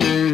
Mm-hmm.